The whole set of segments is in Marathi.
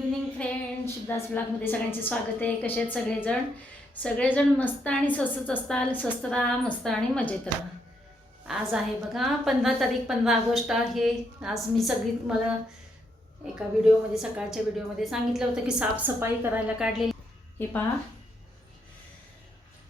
इव्हनिंग फ्रेंड शिवदास ब्लॉगमध्ये सगळ्यांचे स्वागत आहे. कसे आहेत सगळेजण? सगळेजण मस्त आणि स्वस्तच असताल. स्वस्त राहा मस्त आणि मजेत राहा. आज आहे बघा पंधरा तारीख पंधरा ऑगस्ट आहे. आज मी सगळी मला एका व्हिडिओमध्ये सकाळच्या व्हिडिओमध्ये सांगितलं होतं की साफसफाई करायला काढलेली हे पहा.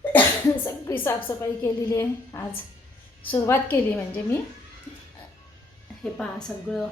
सगळी साफसफाई केलेली आहे. आज सुरुवात केली म्हणजे मी. हे पहा सगळं.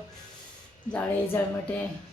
जाळे जळमटे.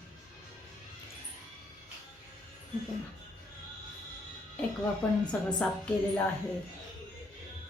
एकवा पण सगळं साफ केलेलं आहे.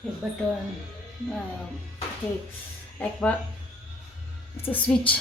हे बटन हे ॲक्वाचं स्विच.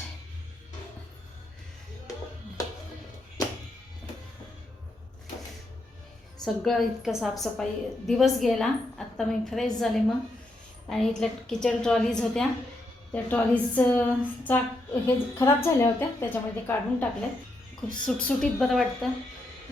सगळं इतकं साफसफाई. दिवस गेला आत्ता मी फ्रेश झाले मग. आणि इथल्या किचन ट्रॉलीज होत्या. त्या ट्रॉलीजचा चा हे खराब झाल्या होत्या त्याच्यामुळे ते काढून टाकल्या खूप सुटसुटीत बरं वाटतं.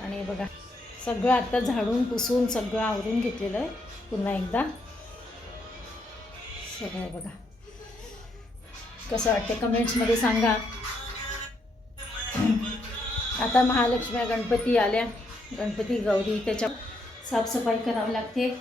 आणि बघा सगळं आत्ता झाडून पुसून सगळं आवरून घेतलेलं आहे. पुन्हा एकदा. सगळं बघा. कसं वाटतं कमेंट्समध्ये सांगा. आता महालक्ष्मी गणपती आल्या. गणपती गौरी त्याच्या साफसफाई करावी लागते.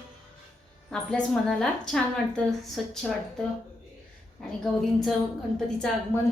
आपल्याच मनाला छान वाटतं स्वच्छ वाटतं. आणि गौरींचं गणपतीचं आगमन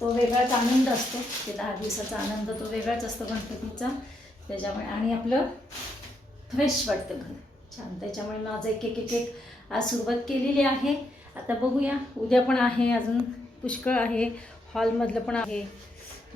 तो वेगळाच आनंद असतो. ते दहा दिवसाचा आनंद तो वेगळाच असतो गणपतीचा. त्याच्यामुळे आणि आपलं फ्रेश वाटतं घर. छान. त्याच्यामुळे माझं एक एक एक एक आज सुरुवात केलेली आहे. आता बघूया. उद्या पण आहे. अजून पुष्कळ आहे. हॉलमधलं पण आहे.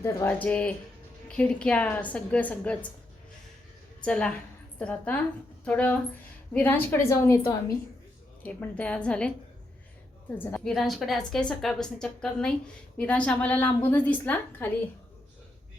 दरवाजे खिडक्या सगळं सगळंच. चला. तर आता थोडं विरांशकडे जाऊन येतो आम्ही. हे पण तयार झाले. तर जरा विरांशकडे आज काही सकाळपासून चक्कर नाही. विरांश आम्हाला लांबूनच दिसला. खाली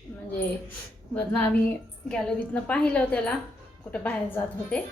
म्हणजे वरनं आम्ही गॅलरीतनं पाहिलं त्याला. कुठं बाहेर जात होते.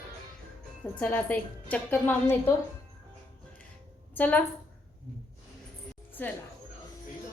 तर चला आता एक चक्कर मारून येतो. चला. चला.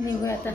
निघू आता.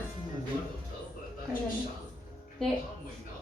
ते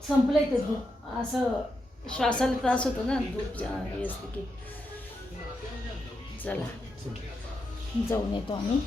संपलं ते धूप. असं श्वासाला त्रास होतो ना धूप की. चला. जाऊन येतो आम्ही.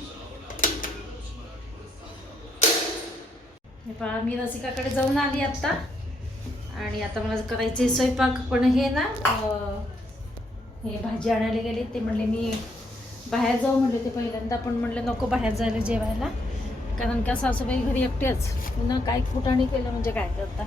पहा मी रसिकाकडे जाऊन आली आत्ता आणि आता मला करायचे स्वयंपाक पण हे ना हे भाजी आणायला गेले. ते म्हणले मी बाहेर जाऊ म्हणले ते पहिल्यांदा. पण म्हणलं नको बाहेर जायला जेवायला. कारण का सासूबाई घरी एकटेच. पुन्हा काय कुठाने केलं म्हणजे काय करता?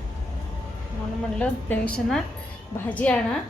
म्हणून म्हणलं त्यापेक्षा ना भाजी आणा.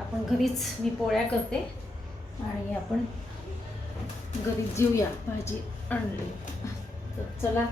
आपण घरीच मी पोळ्या करते. आणि आपण घरीच जेऊया भाजी आणली. तर चला.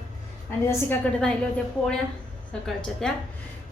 आणि रसिकाकडे राहिल्या होत्या पोळ्या सकाळच्या त्या.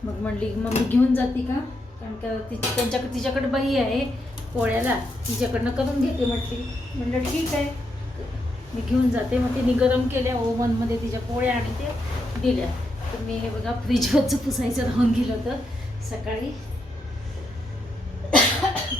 मग म्हणली मम्मी घेऊन जाते का? कारण का तिच्या त्यांच्याकडे तिच्याकडे बाई आहे पोळ्याला. तिच्याकडनं करून घेते म्हटली. म्हणलं ठीक आहे. मी घेऊन जाते. मग तिने गरम केल्या ओव्हनमध्ये तिच्या पोळ्या आणि ते दिल्या. तर मी हे बघा फ्रीजवरचं पुसायचं राहून गेलं होतं. सकाळी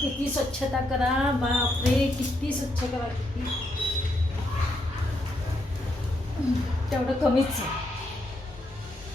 किती स्वच्छता करा बापरे किती स्वच्छ करा किती तेवढं कमीच आहे.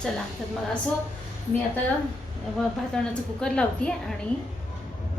चला तर मग असं मी आता भातवण्याचं कुकर लावते आणि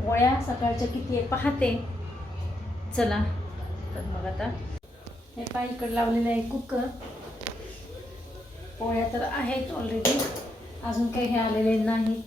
पोळ्या सकाळच्या किती आहे पाहते. चला तर मग आता हे पाय इकडं लावलेलं आहे कुकर. पोळ्या तर आहेत ऑलरेडी अजून काही हे आलेले नाहीत.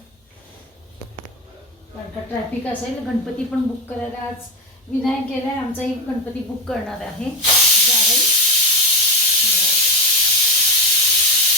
कारण का ट्रॅफिक असेल गणपती पण बुक करायला आज विनायक गेलाय आमचाही गणपती बुक करणार आहे. जावई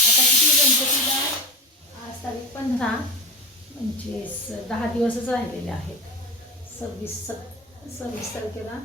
आता किती गणपतीला? आज तारीख पंधरा म्हणजे दहा दिवसच राहिलेले आहेत. सव्वीस सत् सव्वीस तारखेला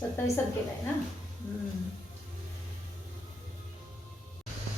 सत्तावीस तारखेला आहे ना?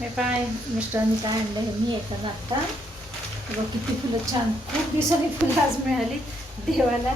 हे काय मिस्टरांनी काय आणलं हे मी एका आत्ता बघ किती फुलं छान. खूप दिवसांनी फुलं आज मिळाली देवाला.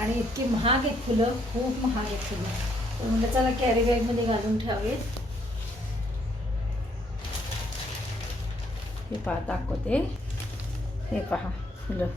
आणि इतकी महाग आहेत फुलं खूप महाग आहेत फुलं. तर म्हटलं चला कॅरी बॅगमध्ये घालून ठेवावेत हे पहा दाखवते. हे पहा फुलं.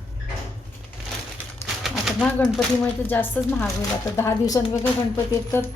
आता ना गणपतीमुळे तर जास्तच महाग होईल. आता दहा दिवसांवेगळं गणपती आहेत तर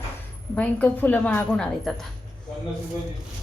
भयंकर फुलं महाग होणार आहेत आता.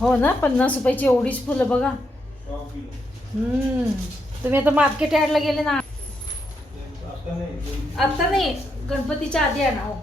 हो ना पन्नास रुपयाची एवढीच फुलं बघा. हम्म. तुम्ही आता मार्केट यार्डला गेले ना? आता नाही. गणपतीच्या आधी आणा हो.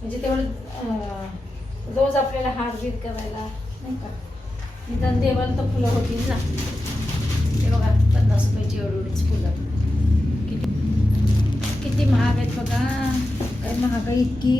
म्हणजे तेवढं रोज आपल्याला हार बीर करायला नाही का? निदान देवाला तर फुलं होतील ना. हे बघा साफसफाईची एवढीच फुलं. किती किती महाग आहेत बघा. काय महागाई इतकी?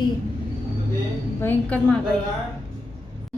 भयंकर महागाई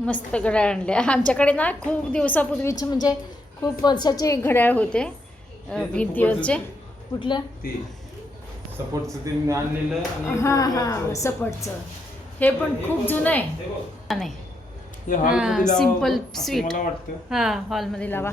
मस्त घड्याळ आणले आमच्याकडे ना खूप दिवसापूर्वीचे म्हणजे खूप वर्षाचे घड्याळ होते. अं, भिंतीवरचे कुठलं? सपोर्टचं ते आणलेलं आणि हां हां सपटचं हे पण खूप जुनं आहे. नाही. मला वाटतं. हां हॉलमध्ये लावा.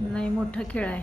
नाही मोठं खेळ. आहे.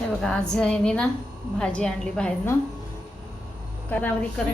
हे बघा आज ह्याने ना भाजी आणली बाहेरनं. करावरी करत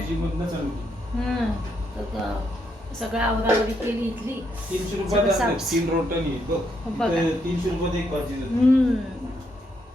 हं, सगळं आवरावरी केली इथली. तीनशे रुपयात साफ- तीन रोटनी बघ बघा. इथं तीनशे रुपयात एक भाजी देतात. हम्म.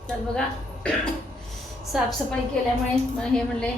तर बघा साफसफाई केल्यामुळे मग हे म्हणले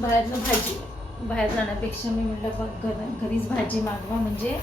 बाहेरनं भाजी बाहेर जाण्यापेक्षा मी म्हटलं बघ घर घरीच भाजी मागवा. म्हणजे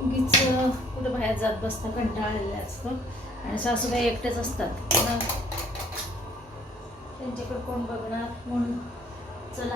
उगीच कुठं बाहेर जात बसतं कंटाळलेलं असतं आणि सासूबाई एकटेच असतात. त्यांच्याकडे कोण बघणार? म्हणून चला.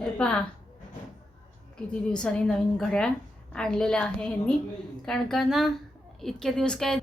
हे पहा. किती दिवसांनी नवीन घड्याळ आणलेलं आहे ह्यांनी. कारण का ना इतके दिवस काय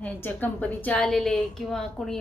ह्यांच्या कंपनीचे आलेले किंवा कोणी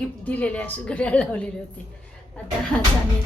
गिफ्ट दिलेले असे घड्याळ लावलेले होते. आता आज आम्ही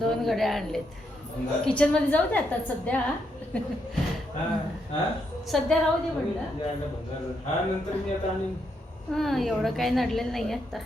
दोन घड्याळ आणलेत. किचनमध्ये जाऊ दे आता सध्या. हा, हा? सध्या राहू दे म्हणलं. हा आता एवढं काही नडलेलं नाही आता.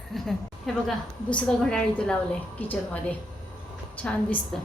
हे बघा दुसरं घड्याळ इथे लावलं आहे किचनमध्ये. छान दिसतं.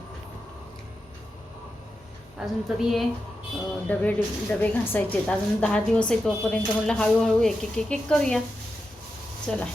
अजून तरी हे डबे डबे घासायचे आहेत. अजून दहा दिवस आहे तोपर्यंत म्हटलं हळूहळू एक एक एक एक करूया. चला.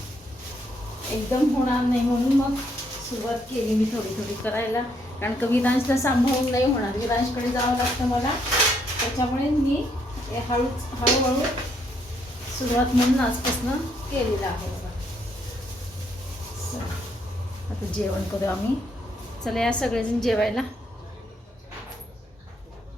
एकदम होणार नाही म्हणून मग सुरुवात केली मी थोडी थोडी करायला. कारण का विरांशला सांभाळून नाही होणार. विरांशकडे जावं लागतं मला. त्याच्यामुळे मी हे हळू हळूहळू सुरुवात म्हणून आजपासून केलेलं आहे बघा. आता जेवण करू आम्ही. चला या सगळेजण जेवायला.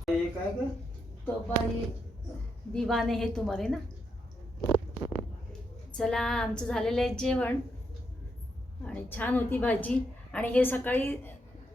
काय तो बाई दिवाने हे तुम्हाला ना. चला आमचं झालेलं आहे जेवण. आणि छान होती भाजी. आणि हे सकाळी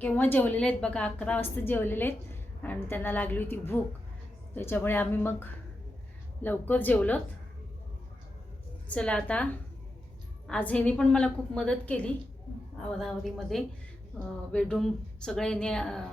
केव्हा जेवलेले आहेत बघा अकरा वाजता जेवलेले आहेत. आणि त्यांना लागली होती भूक. त्याच्यामुळे आम्ही मग लवकर जेवलोत. चला आता. आज ह्याने पण मला खूप मदत केली आवरावरीमध्ये बेडरूम सगळे याने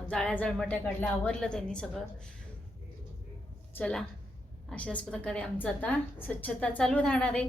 जाळ्या जळमट्या काढल्या आवरलं त्यांनी सगळं. चला अशाच प्रकारे आमचं आता स्वच्छता चालू राहणार आहे.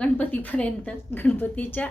गणपतीपर्यंत गणपतीच्या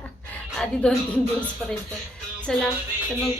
आधी दोन तीन दिवसपर्यंत. चला तर मग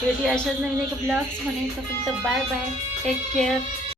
भेटूया अशाच नवीन एक ब्लॉग्स म्हणे फक्त बाय बाय टेक केअर